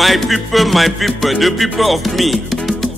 My people, my people, the people of me.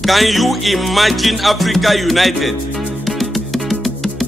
Can you imagine Africa united?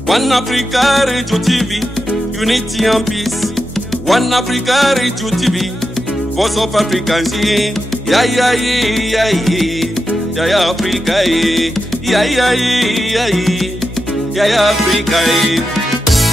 One Africa Radio TV, unity and peace. One Africa Radio TV, voice of Africans. Yeah, yeah, yeah, yeah, yeah, yeah, Africa. Yeah, yeah, yeah, yeah, yeah, yeah, Africa.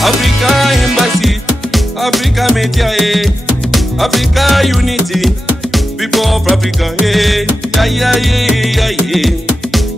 Africa Embassy, Africa Media, Africa Unity, people of Africa. Yeah, yeah, yeah, yeah, yeah,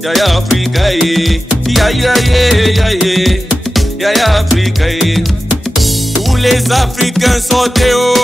yeah, yeah, Africa. Yeah, yeah, yeah, yeah, yeah. Yaya Africa eh. Tous les Africains sont haut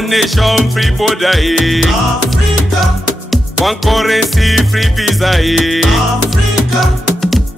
One nation free border eh. Africa, One currency free visa eh. Africa,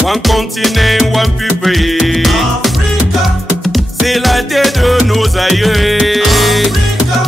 One continent one people eh. Africa, C'est la tête de nos aïeux. Africa,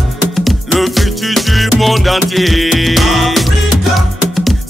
Le futur du monde entier Africa,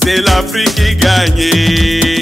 C'est l'Afrique qui gagne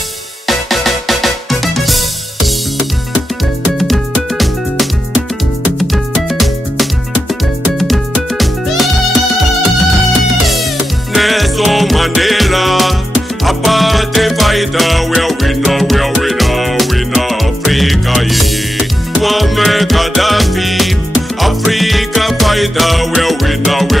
We are winner, we are winner, winner Africa, yeah, yeah. Muammar Gaddafi Africa fighter We are winner, we are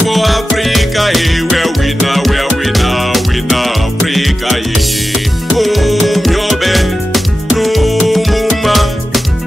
For Africa, eh We're winner, we're winner, winner Africa, yeah Oh, Myobe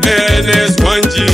Ernest Wanji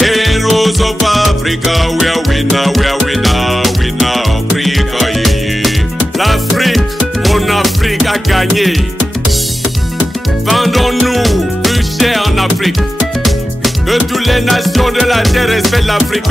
Heroes of Africa We're winner, we're winner, winner Africa, yeah L'Afrique, mon Afrique a gagné. Vendons-nous plus cher en Afrique que toutes les nations de la terre respectent l'Afrique.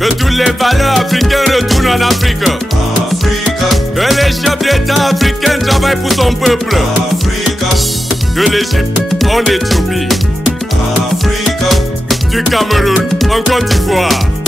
Que toutes les valeurs africaines retournent en Afrique. Africa, Que les chefs d'État africains travaillent pour son peuple. Africa, De l'Égypte en Éthiopie. Africa, Du Cameroun en Côte d'Ivoire.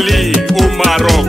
Au Maroc.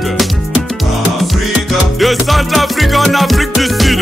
Africa, De Centrafrique en Afrique du Sud.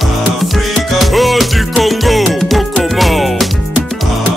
Africa, Oh, du Congo au Comores.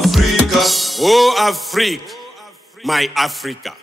Africa, Oh Afrique, my Africa,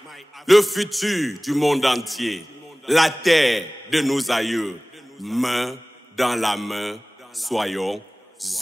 le futur du monde entier, la terre de nos aïeux, main dans la main, soyons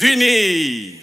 unis.